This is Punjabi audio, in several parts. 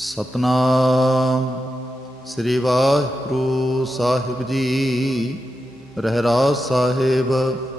ਸਤਨਾਮ। ਸ੍ਰੀ ਵਾਹਿਗੁਰੂ ਸਾਹਿਬ ਜੀ ਰਹਿਰਾਸ ਸਾਹਿਬ।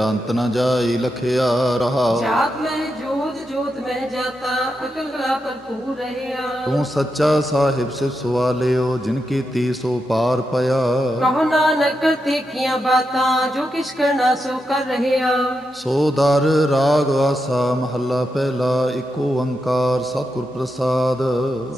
ਅੰਤ ਨ ਜਾਈ ਲਖਿਆ ਰਹਾ। ਜਾਤ ਮੈਂ ਜੋਤ ਜੋਤ ਮੈਂ ਜਾਤਾ, ਅਕਲ ਕਲਾ ਭਰਪੂਰ ਰਹਿਆ ਤੂੰ ਸੱਚਾ ਸਾਹਿਬ ਸਿਰ ਸਵਾਲਿਓ ਜਿਨ ਕੀਤੀ ਸੋ ਪਾਰ ਪਿਆ। ਕਹੋ ਨਾਨਕ ਤੇਕੀਆਂ ਬਾਤਾਂ ਜੋ ਕਿਛ ਕਰਨਾ ਸੋ ਕਰ ਰਹਿਆ ਸੋ ਦਰ ਰਾਗ ਆਸਾ ਮਹੱਲਾ ਪਹਿਲਾ ਇੱਕੋ ਓੰਕਾਰ ਸਤਿਗੁਰ ਪ੍ਰਸਾਦ।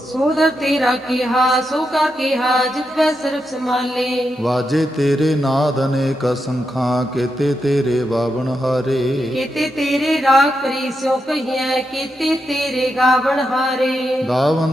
ਸੋਦਰ ਤੇਰਾ ਕੀਹਾ ਸੋ ਕਾ ਕੀਹਾ ਜਿਤ ਵੈ ਸਰਬ ਸਮਾਲੇ। ਵਾਜੇ ਤੇਰੇ ਨਾਦ ਅਨੇਕ ਸੰਖਾਂ ਕੇਤੇ ਤੇਰੇ ਬਾਵਣ ਹਾਰੇ। ਕੀਤੇ ਤੇਰੇ ਰਾਗ ਪਰੀਸੋ ਕਹੀਐ ਕੀਤੇ ਤੇਰੇ ਗਾਵਣ ਹਾਰੇ। ਗਾਵਨ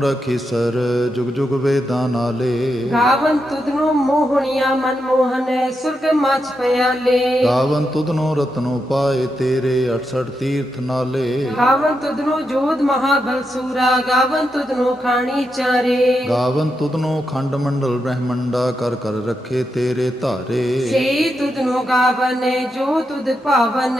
ਰਖੀ ਸਰ ਜੁਗ ਜੁਗ ਵੇਦਾਂ ਨਾਲੇ। ਗਾਵਨ ਤੁਧਨੋ ਮੋਹਣੀਆਂ ਮਨ ਮੋਹਨ ਸੁਰਗ ਮਚ ਪਿਆਲੇ। ਗਾਵਨ ਤੁਧਨੋ ਰਤਨੋ ਪਾਏ ਤੇਰੇ 68 ਤੀਰਥ ਨਾਲੇ। ਗਾਵਨ ਤੁਧਨੋ ਜੋਧ ਮਹਾਬਲ ਸੂਰਾ ਗਾਵਨ ਤੁਧਨੋ ਖਾਣੀ ਚਾਰੇ। ਗਾਵਨ ਤੁਧਨੋ ਖੰਡ ਮੰਡਲ ਬ੍ਰਹਮੰਡਾ ਕਰ ਕਰ ਰੱਖੇ ਤੇਰੇ ਧਾਰੇ। ਸੇ ਤੁਧਨੋ ਗਾਵਨ ਜੋ ਤੁਧ ਭਾਵਨ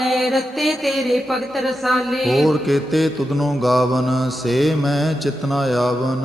ਰਤੇ ਤੇਰੇ ਭਗਤ ਰਸਾਲੇ। ਹੋਰ ਕੇਤੇ ਤੁਧਨੋ ਗਾਵਨ ਸੇ ਮੈਂ ਚਿਤਨਾ ਆਵਨ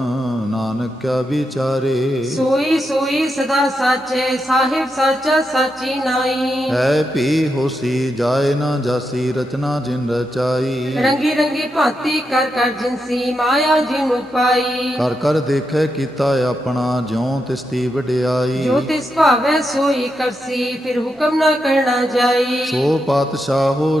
ਨਾਨਕ ਵਿਚਾਰੇ। ਸੋਈ ਸੋਈ ਸਦਾ ਸਾਚੇ ਸਾਹਿਬ ਸਾਚਾ ਸਾਚੀ ਨਾਈ। ਹੈ ਭੀ ਹੋਸੀ ਜਾਏ ਨਾ ਜਾਸੀ ਰਚਨਾ ਜਿਨ ਰਚਾਈ। ਰੰਗੀ ਰੰਗੀ ਭਾਂਤੀ ਕਰ ਕਰ ਜਿਨਸੀ ਮਾਇਆ ਜਿਨੁ ਪਾਈ ਕਰ ਕਰ ਦੇਖੈ ਕੀਤਾ ਆਪਣਾ ਜਿਉ ਤਿਸਤੀ ਵਡਿਆਈ। ਜੋ ਤਿਸ ਭਾਵੈ ਸੋਈ ਕਰਸੀ ਫਿਰ ਹੁਕਮ ਨਾ ਕਰਨਾ ਜਾਈ। ਸੋ ਪਾਤਸ਼ਾਹੋ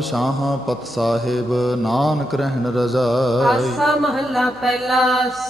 ਸ਼ਾਹਾਂ ਪਤ ਸਾਹਿਬ ਨਾਨਕ ਰਹਿਣ ਰਜ਼ਾਈ। ਆਸਾ ਮਹੱਲਾ ਪਹਿਲਾ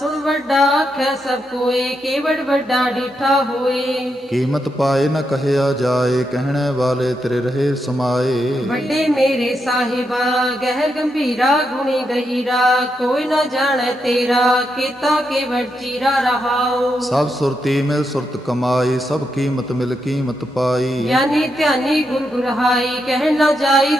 ਸੁਣ ਵੱਡਾ ਆਖੈ ਸਭ ਕੋਏ ਕੇਵੜ ਵੱਡਾ ਡੀਠਾ ਹੋਏ। ਕੀਮਤ ਪਾਏ ਨ ਕਹਿਆ ਜਾਏ ਕਹਿਣੇ ਵਾਲੇ ਤੇਰੇ ਰਹੇ ਸਮਾਏ। ਵੱਡੇ ਮੇਰੇ ਸਾਹਿਬਾ ਗਹਿਰ ਗੰਭੀਰਾ ਗੁਣੀ ਗਹੀਰਾ ਕੋਈ ਨਾ ਜਾਣੈ ਤੇਰਾ ਕੀਤਾ ਕੇਵੜ ਚੀਰਾ ਰਹਾਓ ਸਭ ਸੁਰਤੀ ਮਿਲ ਸੁਰਤ ਕਮਾਈ ਸਭ ਕੀਮਤ ਮਿਲ ਕੀਮਤ ਪਾਈ। ਗਿਆਨੀ ਧਿਆਨੀ ਗੁਰ ਗੁਰਹਾਈ ਕਹਿ ਨਾ ਜਾਈ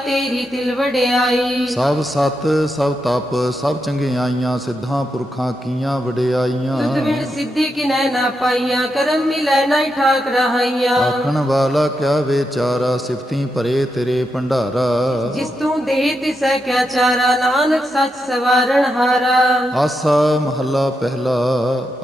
ਤੇਰੀ ਤਿਲ ਵਡਿਆਈ। ਸਭ ਸਤ ਸਭ ਤਪ ਸਭ ਚੰਗਿਆਈਆਂ ਸਿੱਧਾਂ ਪੁਰਖਾਂ ਕੀਆਂ ਵਡਿਆਈਆਂ ਤੁਧ ਬਿਨ ਸਿੱਧੀ ਕਿਨੈ ਨਾ ਪਾਈਆਂ ਕਰਮ ਮਿਲੈ ਨਾ ਠਾਕ ਰਹਾਈਆਂ। ਆਖਣ ਵਾਲਾ ਕਿਆ ਵਿਚਾਰਾ ਸਿਫਤੀ ਭਰੇ ਤੇਰੇ ਭੰਡਾਰਾ। ਜਿਸ ਤੂੰ ਦੇ ਤਿਸੈ ਕਿਆ ਚਾਰਾ ਨਾਨਕ ਸੱਚ ਸਵਾਰਣ ਹਾਰਾ। ਆਸਾ ਮਹੱਲਾ ਪਹਿਲਾ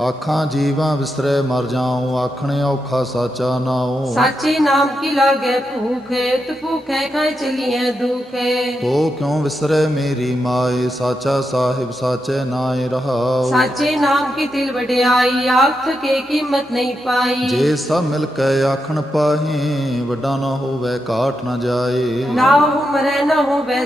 ਆਖਾਂ ਜੀਵਾਂ ਵਿਸਰੈ ਮਰ ਜਾਉ ਆਖਣੇ ਔਖਾ ਸਾਚਾ ਨਾਉ। ਸਾਚੇ ਨਾਮ ਕੀ ਲਾਗੇ ਭੂਖੇ ਤੂ ਭੂਖੇ ਖਾਏ ਚਲੀਏ ਦੁਖੇ। ਤੋ ਕਿਉ ਵਿਸਰੈ ਮੇਰੀ ਮਾਏ ਸਾਚਾ ਸਾਹਿਬ ਸਾਚੇ ਨਾਏ ਰਹਾਉ। ਸਾਚੇ ਨਾਮ ਕੀ ਤਿਲ ਵਡਿਆਈ ਆਖ ਕੇ ਕੀਮਤ ਨਹੀਂ ਪਾਈ। ਜੇ ਸਭ ਮਿਲ ਕੇ ਆਖਣ ਪਾਹੀ ਵੱਡਾ ਨਾ ਹੋਵੇ ਕਾਟ ਨਾ ਜਾਏ। ਨਾ ਉਮਰੈ ਨਾ ਹੋਵੇ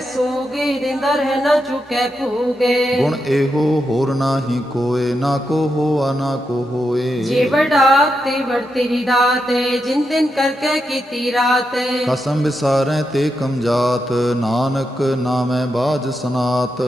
ਸੋਗੇ ਰਿੰਦਾ ਰਹਿ ਨਾ ਚੁਕੇ ਭੂਗੇ। ਗੁਣ ਇਹੋ ਹੋਰ ਨਾਹੀ ਕੋਏ ਨਾ ਕੋ ਹੋਆ ਨਾ ਕੋ ਹੋਏ। ਜੇ ਵਡਾ ਤੇ ਵੜ ਤੇਰੀ ਦਾਤ ਜਿਨ ਦਿਨ ਕਰਕੇ ਕੀਤੀ ਰਾਤ ਕਸਮ ਵਿਸਾਰੈ ਤੇ ਕਮਜਾਤ ਨਾਨਕ ਨਾਮੈ ਬਾਜ ਸਨਾਤ।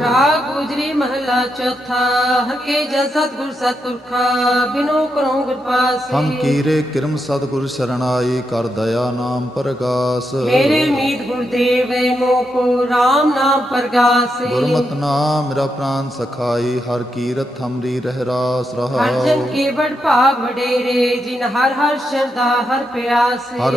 ਰਾਗ ਗੁਜਰੀ ਮਹਲਾ ਚੌਥਾ ਹਕੇ ਜਨ ਸਤਗੁਰ ਸਤਪੁਰਖਾ ਬਿਨੋ ਕਰੋ ਗੁਰ ਪਾਸ। ਹਮ ਕੀਰੇ ਕਿਰਮ ਸਤਿਗੁਰ ਸਰਣਾਈ ਕਰ ਦਇਆ ਨਾਮ ਪ੍ਰਗਾਸ। ਮੇਰੇ ਮੀਤ ਗੁਰਦੇਵ ਮੋ ਕੋ RAM ਨਾਮ ਪ੍ਰਗਾਸੇ। ਗੁਰਮਤਿ ਨਾਮ ਮੇਰਾ ਪ੍ਰਾਨ ਸਖਾਈ ਹਰ ਕੀਰਤ ਹਮਰੀ ਰਹਿ ਰਾਸ ਹਰ ਰਹਾ ਜਨ ਕੇ ਬੜ ਭਾਗ ਵਡੇਰੇ ਜਿਨ ਹਰ ਹਰ ਸ਼ਰਦਾ ਹਰ ਪਿਆਸੇ। ਹਰ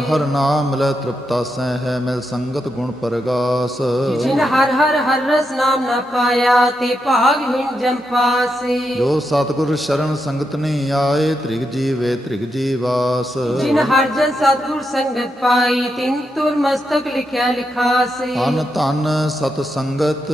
ਹਰ ਨਾਮ ਮਿਲੈ ਤ੍ਰਿਪਤਾ ਸਹਿ ਹੈ ਮਿਲ ਸੰਗਤ ਗੁਣ ਪ੍ਰਗਾਸ। ਜਿਨ ਹਰ ਹਰ ਹਰ ਰਸ ਨਾਮ ਨਾ ਪਾਇਆ ਤੇ ਭਾਗਹੀਣ ਜਮ ਪਾਸੇ। ਜੋ ਸਤਿਗੁਰ ਸ਼ਰਨ ਸੰਗਤ ਨਹੀਂ ਆਏ ਤ੍ਰਿਗ ਜੀਵੇ ਤ੍ਰਿਗ ਜੀਵਾਸ। ਜਿਨ ਹਰ ਜਨ ਸਤਿਗੁਰ ਸੰਗਤ ਪਾਈ ਤਿਨ ਤੁਰ ਮਸਤਕ ਲਿਖਿਆ ਲਿਖਾਸੇ। ਅਨ ਧਨ ਸਤ ਸੰਗਤ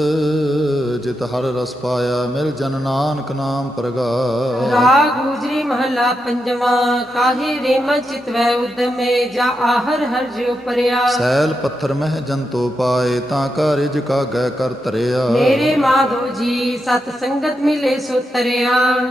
ਜਿਤ ਹਰ ਰਸ ਪਾਇਆ ਮਿਲ ਜਨ ਨਾਨਕ ਨਾਮ ਪ੍ਰਗਾਸ ਰਾਗ ਗੁਜਰੀ ਮਹਲਾ ਪੰਜਵਾ ਕਾਹੇ ਰੇ ਮਨ ਚਿਤਵੈ ਉਦਮੇ ਜਾ ਆਹਰ ਹਰ ਜਿਉ ਪਰਿਆ। ਸੈਲ ਪੱਥਰ ਮਹਿ ਜੰਤੋ ਪਾਏ ਤਾਂ ਕਾ ਰਿਜ ਕਾ ਗੈ ਕਰ ਧਰਿਆ। ਮੇਰੇ ਮਾਧੋ ਜੀ ਸਤ ਸੰਗਤ ਮਿਲੇ ਸੋ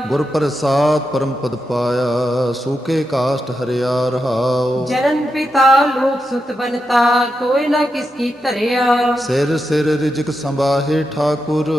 ਗੁਰ ਪ੍ਰਸਾਦ ਪਰਮ ਪਦ ਪਾਇਆ ਸੂਕੇ ਕਾਸ਼ਟ ਹਰਿਆ ਰਹਾਉ। ਜਨਨ ਪਿਤਾ ਲੋਕ ਸੁਤ ਬਨਤਾ ਕੋਈ ਨਾ ਕਿਸ ਕੀ ਧਰਿਆ। ਸਿਰ ਸਿਰ ਰਿਜਕ ਸੰਭਾਹੇ ਠਾਕੁਰ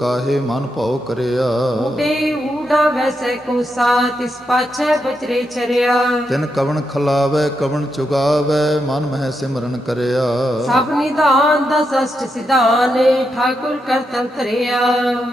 ਕਾਹੇ ਮਨ ਭਉ ਕਰਿਆ। ਉਡੇ ਊੜਾ ਵੈਸੈ ਕੋ ਸਾਥ ਇਸ ਪਾਛੈ ਬਚਰੇ ਚਰਿਆ। ਤਿਨ ਕਵਣ ਖਲਾਵੇ ਕਵਣ ਚੁਗਾਵੇ ਮਨ ਮਹਿ ਸਿਮਰਨ ਕਰਿਆ। ਸਭ ਨਿਧਾਨ ਦਾ ਸਸ਼ਟ ਸਿਧਾਨ ਠਾਕੁਰ ਕਰਤਵ ਧਰਿਆ।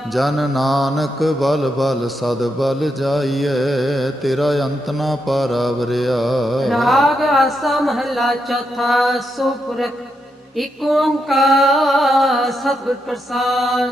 ਜਨ ਨਾਨਕ ਬਲ ਬਲ ਸਦ ਬਲ ਜਾਈਐ, ਤੇਰਾ ਅੰਤ ਨਾ ਪਾਰਾਵਰਿਆ। ਰਾਗ ਆਸਾ ਮਹਲਾ ਚੌਥਾ, ਸੋ ਇਕ ਓੰਕਾਰ ਸਤਿਗੁਰ ਪ੍ਰਸਾਦ।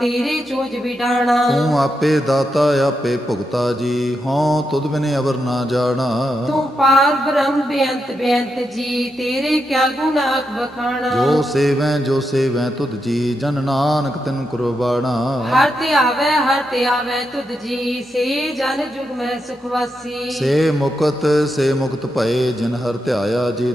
ਤੇਰੇ ਚੋਜ ਵਿਡਾਣਾ। ਤੂੰ ਆਪੇ ਦਾਤਾ ਆਪੇ ਭੁਗਤਾ ਜੀ। ਹਉ ਤੁਧ ਬਿਨੇ ਅਵਰ ਨਾ ਜਾਣਾ। ਤੂੰ ਪਾਰ ਬ੍ਰਹਮ ਬੇਅੰਤ ਬੇਅੰਤ ਜੀ। ਤੇਰੇ ਕਿਆ ਗੁਨਾਹ ਬਖਾਣਾ ਜੋ ਸੇਵੈ ਜੋ ਸੇਵੈ ਤੁਧ ਜੀ। ਜਨ ਨਾਨਕ ਤੈਨੂੰ ਕੁਰਬਾਣਾ। ਹਰ ਤੇ ਆਵੇ ਹਰ ਤੇ ਆਵੇ ਤੁਧ ਜੀ। ਸੇ ਜਨ ਜੁਗ ਮੈਂ ਸੁਖ ਵਾਸੀ। ਸੇ ਮੁਕਤ ਸੇ ਮੁਕਤ ਭਏ ਜਿਨ ਹਰ ਧਿਆਇਆ ਜੀ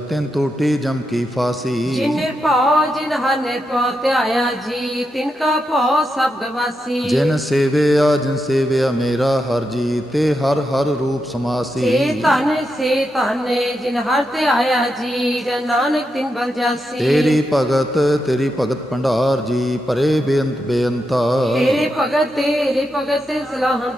ਤਿਨ ਟੂਟੀ ਜਮ ਕੀ ਫਾਸੀ। ਜਿਨ ਨਿਰਭਉ ਜਿਨ ਹਰ ਨਿਰਭਉ ਧਿਆਇਆ ਜੀ। ਤਿਨ ਕਾ ਭਉ ਸਭ ਗਵਾਸੀ ਜਿਨ ਸੇਵਿਆ ਜਿਨ ਸੇਵਿਆ ਮੇਰਾ ਹਰ ਜੀ ਤੇ ਹਰ ਹਰ ਰੂਪ ਸੇ ਸਮਾਸੀ ਧਨ ਸੇ ਧਨ ਜਿਨ ਹਰ ਤੇ ਆਇਆ ਜੀ ਜਨ ਨਾਨਕ ਤਿਨ ਬਲ ਜਾਸੀ। ਤੇਰੀ ਭਗਤ ਤੇਰੀ ਭਗਤ ਭੰਡਾਰ ਜੀ ਭਰੇ ਬੇਅੰਤ ਬੇਅੰਤਾ। ਤੇਰੇ ਭਗਤ ਤੇਰੇ ਭਗਤ ਤੇ ਸਲਾਹਨ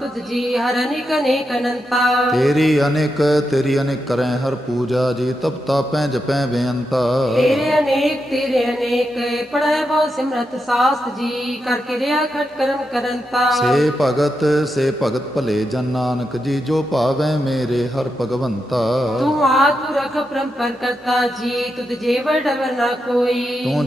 ਤੁਧ ਜੀ ਹਰ ਅਨੇਕ ਅਨੇਕ ਅਨੰਤਾ। ਤੇਰੀ ਅਨੇਕ ਤੇਰੀ ਅਨੇਕ ਕਰੈ ਹਰ ਪੂਜਾ ਜੀ ਤਪ ਤਾਪੈ ਜਪੈ ਬੇਅੰਤਾ। ਤੇਰੇ ਅਨੇਕ ਤੇਰੇ ਅਨੇਕ ਪੜੈ ਬਹੁ ਸਿਮਰਤ ਸਾਸਤ ਜੀ ਕਰ ਕਿਰਿਆ ਖਟ ਕਰਮ ਕਰੰਤਾ ਸੇ ਭਗਤ ਸੇ ਭਗਤ ਭਲੇ ਜਨ ਨਾਨਕ ਜੀ ਜੋ ਭਾਵੈ ਮੇਰੇ ਹਰ ਭਗਵੰਤਾ। ਤੂੰ ਆਤੁ ਰਖ ਪਰੰਪਰ ਕਰਤਾ ਜੀ ਤੁਧ ਜੇਵ ਡਵਰ ਨਾ ਕੋਈ। ਤੂੰ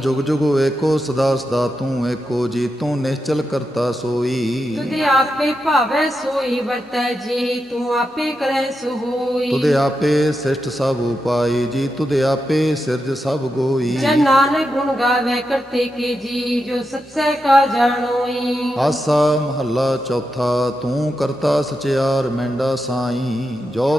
ਜੁਗ ਜੁਗ ਏਕੋ ਸਦਾ ਸਦਾ ਤੂੰ ਏਕੋ ਜੀ ਤੂੰ ਨਿਸ਼ਚਲ ਕਰਤਾ ਸੋਈ। ਤੁਧ ਆਪੇ ਭਾਵੈ ਸੋਈ ਵਰਤੈ ਜੀ ਤੂੰ ਆਪੇ ਕਰੈ ਸੋ ਹੋਈ ਆਪੇ ਸਿਸ਼ਟ ਸਭ ਉਪਾਈ ਜੀ ਤੁਦੇ ਆਪੇ ਸਿਰਜ ਸਭ ਗੋਈ। ਜਨ ਨਾਨਕ ਗੁਣ ਗਾਵੇ ਕਰਤੇ ਕੇ ਜੀ ਜੋ ਸਤਸੈ ਕਾ ਜਾਣੋਈ ਆਸਾ ਮਹੱਲਾ ਚੌਥਾ ਤੂੰ ਕਰਤਾ ਸਚਿਆਰ ਮੈਂਡਾ ਸਾਈ ਜੋ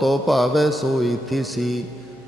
ਤੋ ਭਾਵੇ ਸੋਈ ਥੀਸੀ।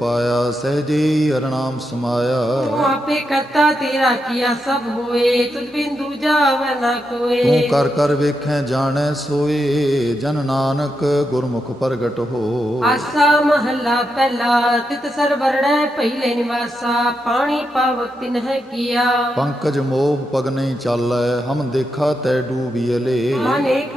ਪਾਇਆ ਸਹਜੀ ਅਰਨਾਮ ਸਮਾਇਆ। ਤੂੰ ਆਪੇ ਕਰਤਾ ਤੇਰਾ ਕੀਆ ਸਭ ਹੋਏ ਤੁਧ ਬਿਨ ਦੂਜਾ ਵੈ ਨਾ ਤੂੰ ਕੋਏ ਕਰ ਕਰ ਵੇਖੈ ਜਾਣੈ ਸੋਏ ਜਨ ਨਾਨਕ ਗੁਰਮੁਖ ਪ੍ਰਗਟ ਹੋ। ਆਸਾ ਮਹੱਲਾ ਪਹਿਲਾ ਤਿਤ ਸਰ ਵਰਣੈ ਪਹਿਲੇ ਨਿਵਾਸਾ ਪਾਣੀ ਪਾਵਕ ਤਿਨ ਹੈ ਕੀਆ। ਪੰਕਜ ਮੋਹ ਪਗ ਨਹੀਂ ਚਾਲੈ ਹਮ ਦੇਖਾ ਤੈ ਡੂਬੀਲੇ ਮਨ ਏਕ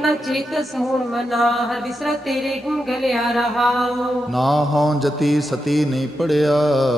ਨ ਚੇਤ ਸਮੂਨ ਮਨਾ ਹਰ ਬਿਸਰਾ ਤੇਰੇ ਗੁਣ ਗਲਿਆ ਰਹਾਉ ਨਾ ਹਉ ਜਤੀ ਸਤੀ ਨਹੀਂ ਪੜਿਆ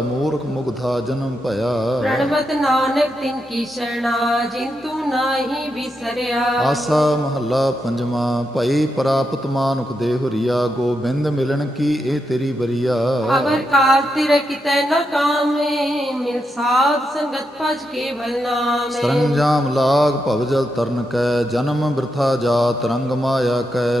ਮੂਰਖ ਮੁਗਧਾ ਜਨਮ ਭਇਆ। ਪ੍ਰਣਵਤ ਨਾਨਕ ਤਿਨ ਕੀ ਸ਼ਰਣਾ ਜਿਨ ਤੂੰ ਨਾਹੀ ਵਿਸਰਿਆ। ਆਸਾ ਮਹੱਲਾ ਪੰਜਵਾਂ ਭਈ ਪ੍ਰਾਪਤ ਮਾਨੁਖ ਦੇ ਹੁਰੀਆ ਗੋਬਿੰਦ ਮਿਲਣ ਕੀ ਇਹ ਤੇਰੀ ਬਰੀਆ। ਅਵਰ ਕਾਲ ਤਿਰ ਕਿਤੈ ਨ ਕਾਮੇ ਮਿਲ ਸਾਧ ਸੰਗਤ ਭਜ ਕੇਵਲ ਨਾਮ। ਸਰੰਜਾਮ ਲਾਗ ਭਵ ਜਲ ਤਰਨ ਕੈ ਜਨਮ ਬਿਰਥਾ ਜਾਤ ਰੰਗ ਮਾਇਆ ਕੈ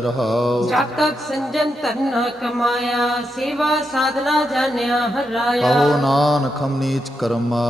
ਰਹਾਉ। ਜਬ ਤੱਕ ਸੰਜਮ ਧਨ ਨ ਕਮਾਇਆ ਸੇਵਾ ਸਾਧਨਾ ਜਨ ਜਾਣਿਆ ਹਰਾਇਆ। ਕਹੋ ਨਾਨਕ ਹਮ ਨੀਚ ਕਰਮਾ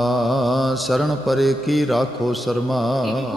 ਸ਼ਰਨ ਪਰੇ ਕੀ ਰਾਖੋ ਸ਼ਰਮਾ।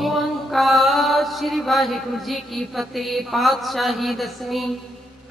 ਓੰਕਾਰ ਸ੍ਰੀ ਵਾਹਿਗੁਰੂ ਜੀ ਕੀ ਫਤਿਹ ਪਾਤਸ਼ਾਹੀ ਦਸਵੀਂ।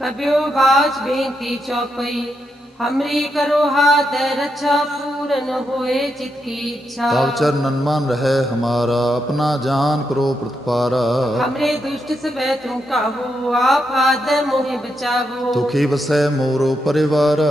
ਕਬਿਓ ਬਾਜ ਬੇਨਤੀ ਚੌਪਈ। हमरी करो हाथ रक्षा पूर्ण होए चित की इच्छा। अवचर नन्मान रहे हमारा अपना जान करो प्रतपारा। हमरे दुष्ट से बैठू का हो आप हाथ मोहे बचावो। दुखी बसे मोरो परिवार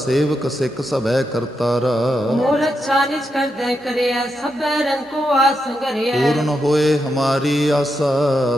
सेवक सिख सब करता रा मोर अच्छा निज कर दे करे सब रंग को आस करे पूर्ण होए हमारी आशा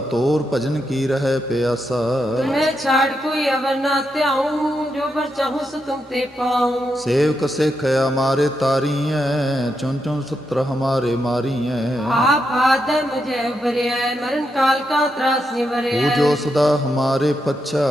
तोर भजन की रहे प्यासा। तुम्हें छाड़ कोई अवर ना त्याऊ जो पर चाहूँ सो तुम ਤੇ ਪਾਉ। ਸੇਵਕ ਸਿੱਖ ਹਮਾਰੇ ਤਾਰੀਐ ਚੁੰ ਚੁੰ ਸਤਰ ਹਮਾਰੇ ਮਾਰੀਐ। ਆਪ ਆਦਮ ਜੈ ਵਰਿਐ ਮਰਨ ਕਾਲ ਕਾ ਤਰਾਸ ਨਿਵਰਿਐ ਪੂਜੋ ਸਦਾ ਹਮਾਰੇ ਪੱਛਾ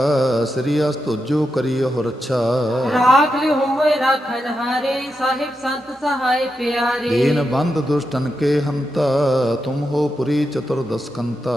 ਸ੍ਰੀ ਅਸ ਤੁਜੋ ਕਰੀਓ ਹੋ ਰੱਛਾ ਰਾਖ ਲਿ ਹੋਏ ਰਾਖਨ ਹਾਰੇ ਸਾਹਿਬ ਸੰਤ ਸਹਾਇ ਪਿਆਰੇ। ਦੀਨ ਬੰਦ ਦੁਸ਼ਟਨ ਕੇ ਹੰਤਾ ਤੁਮ ਹੋ ਪੁਰੀ ਚਤੁਰ ਕੰਤਾ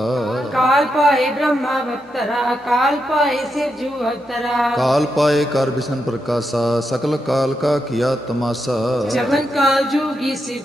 ਕਾਲ ਪਾਏ ਬ੍ਰਹਮਾ ਵਕਤਰਾ ਕਾਲ ਪਾਏ ਸਿਵ ਜੂ ਅਵਤਰਾ। ਕਾਲ ਪਾਏ ਕਰ ਬਿਸ਼ਨ ਪ੍ਰਕਾਸ਼ सा सकल काल का किया तमाशा। जवन काल जोगी शिव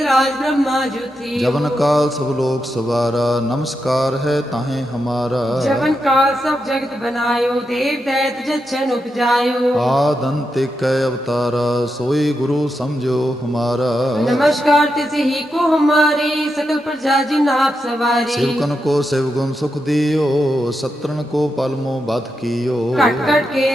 राज ब्रह्मा जो थी। जवन काल सब लोग सवारा नमस्कार है ताहे हमारा। जवन काल सब जगत बनायो देव दैत जन उपजायो। आदंत कै अवतारा सोई गुरु समझो हमारा। नमस्कार तिथि ही को हमारे सकल प्रजा जिन आप सवारी। शिवकन को शिव गुण सुख दियो सत्रन को पलमो बाध कियो। कट के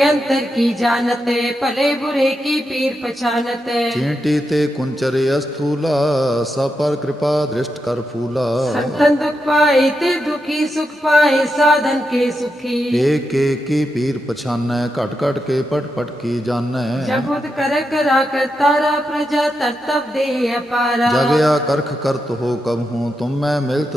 अंतर की जान पहचानत भले बुरे की पीर पहचानत चींटी ते कुंचरे अस्थूला सब पर कृपा दृष्ट कर फूला संतन दुख पाए ते दुखी सुख पाए साधन के सुखी एक एक की पीर पहचान घट घट के पट पट की जान जब कर करा कर तारा प्रजा तरतब दे अपारा जगया करख करत हो कब हूँ तुम मैं मिलत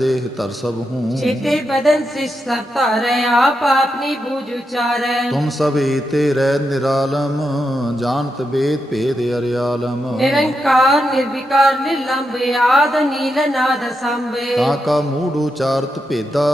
देह तर सब हूँ चेते बदन से सब तारे आप अपनी बूझ उचारे तुम सभी तेरे ਨਿਰਾਲਮ ਜਾਣਤ ਬੇਦ ਭੇਦ ਅਰਿਆਲਮ। ਨਿਰੰਕਾਰ ਨਿਰਵਿਕਾਰ ਨਿਰਲੰਭ ਆਦ ਨੀਲ ਨਾਦ ਸੰਭੇ। ਤਾ ਕਾ ਮੂੜ ਉਚਾਰਤ ਭੇਦਾ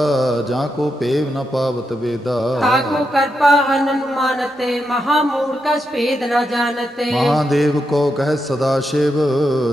ਜਾਂ ਕੋ ਪੇਵ ਨ ਪਾਵਤ ਵੇਦਾ। ਤਾ ਕੋ ਕਰਪਾ ਹਨਨ ਮਾਨਤੇ ਮਹਾ ਮੂੜ ਕਸ ਭੇਦ ਨ ਜਾਣਤੇ। ਮਹਾਦੇਵ ਕੋ ਕਹਿ ਸਦਾ ਸ਼ਿਵ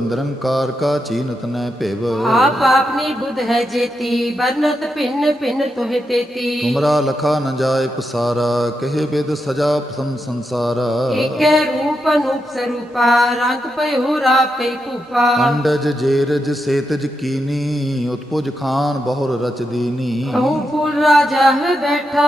ਨਿਰੰਕਾਰ ਕਾ ਚੀਨਤ ਨੈ ਭੇਵ। ਆਪ ਆਪਨੀ ਬੁਧ ਹੈ ਜੇਤੀ ਬਰਨਤ ਭਿੰਨ ਭਿੰਨ ਤੋਹਿ ਤੇਤੀ। ਤੁਮਰਾ ਲਖਾ ਨ ਜਾਏ ਪਸਾਰਾ ਕਹੇ ਬਿਦ ਸਜਾ ਸੰਸੰ ਸੰਸਾਰ। ਏਕੈ ਰੂਪ ਅਨੂਪ ਸਰੂਪਾ ਰੰਗ ਭਇਓ ਰਾਪੇ ਕੂਪਾ। ਅੰਡਜ ਜੇਰਜ ਸੇਤਜ ਕੀਨੀ ਉਤਪੁਜ ਖਾਨ ਬਹੁਰ ਰਚ ਦੀਨੀ। ਕਹੂੰ ਰਾਜਾ ਹੈ ਬੈਠਾ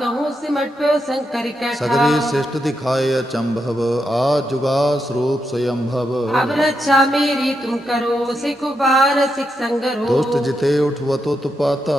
ਕਹੂੰ ਸਿਮਟ ਪਿਓ ਸੰਕਰ ਕੈਠਾ। ਸਗਰੇ ਸਿਸ਼ਟ ਦਿਖਾਏ ਅਚੰਭਵ ਆ ਜੁਗਾ ਸਰੂਪ ਸਯੰਭਵ। ਅਬ ਰੱਛਾ ਮੇਰੀ ਤੁਮ ਕਰੋ ਸਿਖ ਬਾਰ ਸਿਖ ਸੰਗਰੋ। ਦੁਸ਼ਟ ਜਿਤੇ ਉਠਵਤੋ ਤੁਪਾਤਾ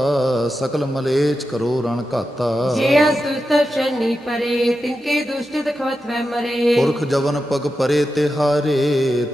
ਸਕਲ ਮਲੇਚ ਕਰੋ ਰਣ ਘਾਤਾ। ਜੇ ਅਸੁਤ ਸ਼ਨੀ ਪਰੇ ਤਿਨਕੇ दुष्ट दिखवत वह मरे। पुरख जवन पग परे ते हारे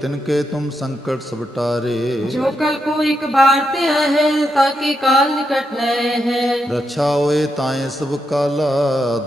तिनके तुम संकट सब टारे। जो कल को एक बार ते है ताकि काल निकट नए है रक्षा होए ताए सब काला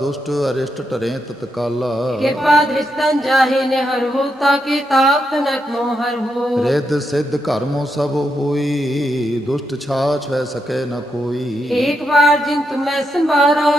दुष्ट अरिष्ट टरे तत्काला। कृपा दृष्टन जाहे ने हर हो ताकि ताप नक मोहर हो। रेद सिद्ध कर्मो सब होई दुष्ट छाछ वह सके न कोई। एक बार जिन तुम्हें संभारा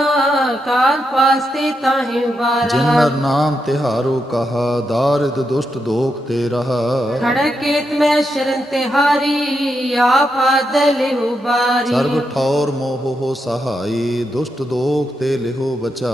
काल पास ते ताहे बारा ਨਰ ਨਾਮ ਤਿਹਾਰੋ ਕਹਾ ਦਾਰਿਦ ਦੁਸ਼ਟ ਦੋਖ ਤੇ ਰਹਾ। ਖੜੇ ਮੈਂ ਸ਼ਰਨ ਤਿਹਾਰੀ ਆਪ ਦਲਿਹੁ ਬਾਰੀ। ਸਰਬ ਠੌਰ ਮੋਹ ਹੋ ਸਹਾਈ ਦੁਸ਼ਟ ਦੋਖ ਤੇ ਲਿਹੁ ਬਚਾ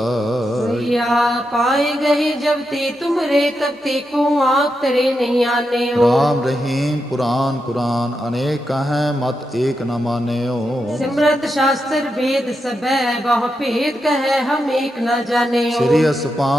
ਸਿਆ ਪਾਏ ਗਏ ਜਬ ਤੇ ਤੁਮਰੇ ਤਬ ਤੇ ਕੋ ਆਖ ਤਰੇ ਨਹੀਂ ਆਨੇ ਹੋ ਰਾਮ ਰਹੀਮ ਪੁਰਾਨ ਕੁਰਾਨ ਅਨੇਕ ਕਹੈ ਮਤ ਏਕ ਨ ਮਾਨਿਓ। ਸਿਮਰਤ ਸ਼ਾਸਤਰ ਵੇਦ ਸਭੈ ਬਹੁ ਭੇਦ ਕਹੈ ਹਮ ਏਕ ਨ ਜਾਣਿਓ। ਸ੍ਰੀ ਅਸਪਾਨ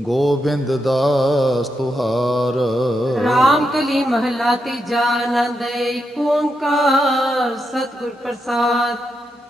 ਗੋਬਿੰਦ ਦਾਸ ਤੁਹਾਰ। RAM ਕਲੀ ਮਹਲਾ ਤੀਜਾ ਆਨੰਦ ਏਕ ਓੰਕਾਰ ਸਤਿਗੁਰ ਪ੍ਰਸਾਦ।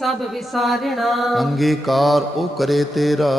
ਸਭ ਵਿਸਾਰਣਾ। ਅੰਗੀਕਾਰ ਉਹ ਕਰੇ ਤੇਰਾ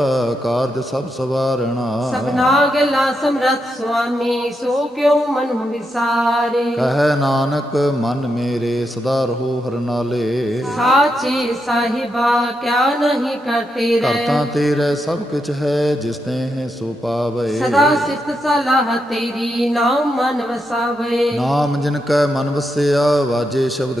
ਕਾਰਜ ਸਭ ਸਵਾਰਣਾ। ਸਭਨਾ ਗੱਲਾਂ ਸਮਰਥ ਸੁਆਮੀ ਸੋ ਕਿਉ ਮਨ ਵਿਸਾਰੇ? ਕਹੈ ਨਾਨਕ ਮਨ ਮੇਰੇ ਸਦਾ ਰਹੋ ਹਰ ਨਾਲੇ। ਸਾਚੇ ਸਾਹਿਬਾ ਕਿਆ ਨਹੀਂ ਕਰਤੇ ਰਹਿ। ਕਰਤਾ ਤੇਰੇ ਸਭ ਕੁਛ ਹੈ ਜਿਸ ਨੇ ਹੈ ਸੋ ਪਾਵੇ। ਸਦਾ ਸਿਫਤ ਸਲਾਹ ਤੇਰੀ ਨਾਮ ਮਨ ਵਸਾਵੇ। ਨਾਮ ਜਿਨ ਕੈ ਮਨ ਵਸਿਆ ਵਾਜੇ ਸ਼ਬਦ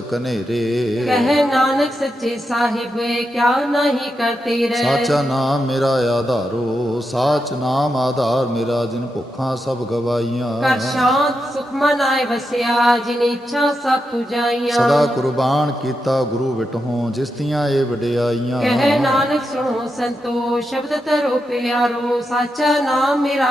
ਕਨੇਰੇ। ਕਹੇ ਨਾਨਕ ਸੱਚੇ ਸਾਹਿਬ ਕਿਆ ਨਹੀਂ ਕਰਤੇ ਰਹਿ? ਸਾਚਾ ਨਾਮ ਮੇਰਾ ਆਧਾਰੋ ਸਾਚ ਨਾਮ ਆਧਾਰ ਮੇਰਾ ਜਿਨ ਭੁੱਖਾਂ ਸਭ ਗਵਾਈਆਂ ਕਰ ਸ਼ਾਂਤ ਸੁਖ ਮਨ ਆਏ ਵਸਿਆ ਜਿਨ ਇੱਛਾ ਸਭ ਪੁਜਾਈਆਂ ਸਦਾ ਕੁਰਬਾਨ ਕੀਤਾ ਗੁਰੂ ਵਿਟਹੋਂ ਜਿਸ ਦੀਆਂ ਇਹ ਵਡਿਆਈਆਂ। ਕਹੇ ਨਾਨਕ ਸੁਣੋ ਸੰਤੋ ਸ਼ਬਦ ਤਰੋ ਪਿਆਰੋ ਸਾਚਾ ਨਾਮ ਮੇਰਾ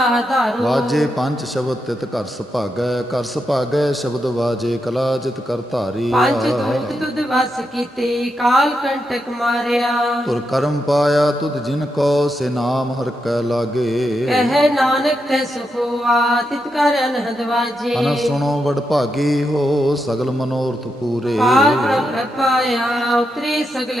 ਆਧਾਰੋ। ਵਾਜੇ ਪੰਜ ਸ਼ਬਦ ਤਿਤ ਘਰ ਸੁਭਾਗੈ ਘਰ ਸੁਭਾਗੈ ਸ਼ਬਦ ਵਾਜੇ ਕਲਾ ਜਿਤ ਕਰ ਧਾਰੀ ਪੰਜ ਦੂਤ ਤੁਧ ਵਸ ਕੀਤੇ ਕਾਲ ਕੰਟਕ ਮਾਰਿਆ। ਤੁਰ ਕਰਮ ਪਾਇਆ ਤੁਧ ਜਿਨ ਕੋ ਸੇ ਨਾਮ ਹਰ ਕੈ ਲਾਗੇ। ਕਹੇ ਨਾਨਕ ਤੇ ਸੁਖਵਾ ਤਿਤ ਕਰ ਅਨਹਦ ਵਾਜੇ। ਅਨ ਸੁਣੋ ਵਡ ਭਾਗੀ ਹੋ ਸਗਲ ਮਨੋਰਥ ਪੂਰੇ। ਪਾਰ ਪਾਇਆ ਉਤਰੇ ਸਗਲ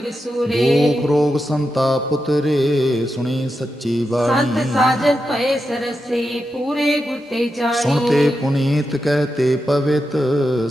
ਵਿਸੂਰੇ। ਰੋਗ ਸੰਤਾਪ ਸੁਣੀ ਸੱਚੀ ਸੰਤ ਬਾਣੀ ਸਾਜਨ ਭਏ ਸਰਸੇ ਪੂਰੇ ਗੁਰਤੇ ਜਾਣੀ। ਸੁਣਤੇ ਪੁਨੀਤ ਕਹਤੇ ਪਵਿੱਤ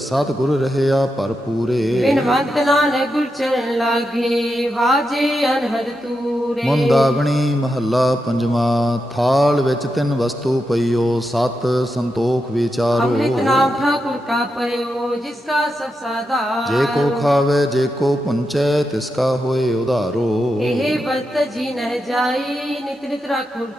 ਸਤਿਗੁਰ ਰਹਿਆ ਭਰਪੂਰੇ। ਬਿਨਵੰਤ ਨਾਨਕ ਗੁਰ ਚਰਨ ਲਾਗੇ ਵਾਜੇ ਅਨਹਦ ਤੂਰੇ। ਮੁੰਦਾਵਣੀ ਮਹੱਲਾ ਪੰਜਵਾਂ ਥਾਲ ਵਿੱਚ ਤਿੰਨ ਵਸਤੂ ਪਈਓ ਸਤ ਸੰਤੋਖ ਅੰਮ੍ਰਿਤ ਵਿਚਾਰੋ ਨਾਮ ਠਾਕੁਰ ਕਾ ਪਰਿਓ ਜਿਸ ਕਾ ਸਭ ਸਾਦਾ ਜੇ ਕੋ ਖਾਵੇ ਜੇ ਕੋ ਪੁੰਚੈ ਤਿਸ ਕਾ ਹੋਏ ਉਧਾਰੋ। ਇਹ ਵਰਤ ਜੀ ਨਹਿ ਜਾਈ ਨਿਤ ਨਿਤ ਰਾਖੁਰ ਤਮ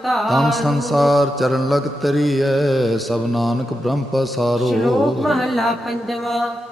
ਧਾਰ ਸੰਸਾਰ ਚਰਨ ਲਗ ਤਰੀਐ ਸਭ ਨਾਨਕ ਬ੍ਰਹਮ ਪਸਾਰੋ। ਸ਼ਲੋਕ ਮਹੱਲਾ ਪੰਜਵਾਂ।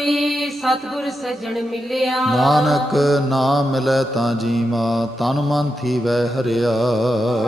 ਸਤਿਗੁਰ ਸੱਜਣ ਮਿਲਿਆ। ਨਾਨਕ ਨਾਮ ਮਿਲੈ ਤਾਂ ਜੀਵਾ ਤਨ ਮਨ ਥੀਵੈ ਹਰਿਆ।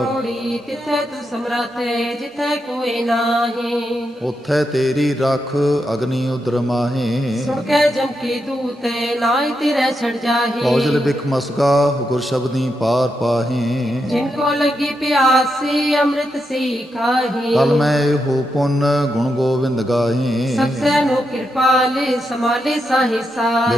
ਔੜੀ ਤਿਥੈ ਤੂੰ ਸਮਰਥ ਹੈ ਜਿਥੈ ਕੋਈ ਨਾਹੀ। ਉਥੈ ਤੇਰੀ ਰਖ ਅਗਨੀ ਉਦਰ ਮਾਹੇ। ਸੁਣ ਕੇ ਜਮ ਕੀ ਦੂਤ ਨਾਈ ਤੇਰੇ ਛੜ ਜਾਹੀ। ਕੌਜਲ ਬਿਖ ਮਸਕਾ ਗੁਰ ਸ਼ਬਦੀ ਪਾਰ ਪਾਹੇ। ਜਿਨ ਕੋ ਲਗੀ ਪਿਆਸੀ ਅੰਮ੍ਰਿਤ ਸੀ ਖਾਹੀ। ਕਲ ਮੈਂ ਇਹੋ ਪੁੰਨ ਗੁਣ ਗੋਬਿੰਦ ਗਾਹੇ। ਸਬਸੇ ਨੂੰ ਕਿਰਪਾਲੇ ਸਮਾਲੇ ਸਾਹੀ ਸਾਹੀ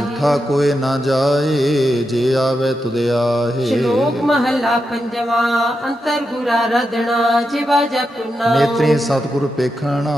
ਮਿੱਠਾ ਕੋਏ ਨਾ ਜਾਏ ਜੇ ਆਵੇ ਤੁਧ ਆਹੇ। ਸ਼ਲੋਕ ਮਹੱਲਾ ਪੰਜਵਾਂ ਅੰਤਰ ਗੁਰਾ ਰਦਣਾ ਜਿਵਾ ਜਪਨਾ ਨੇਤਰੀ ਸਤਿਗੁਰ ਪੇਖਣਾ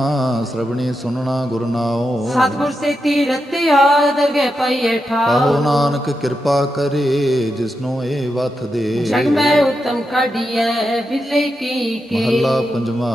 ਸ਼ਰਵਣੀ ਸੁਨਣਾ ਗੁਰ ਨਾਉ। ਸਤਿਗੁਰ ਸੇ ਤੀਰਤ ਆਦਰ ਗਏ ਪਈਏ ਠਾ ਕਹੋ ਨਾਨਕ ਕਿਰਪਾ ਕਰੇ ਜਿਸਨੂੰ ਇਹ ਵਥ ਦੇ। ਜਗ ਮੈਂ ਉਤਮ ਕਾਢੀਐ ਬਿਲੇ ਕੀ ਕੀ। ਮਹੱਲਾ ਪੰਜਵਾ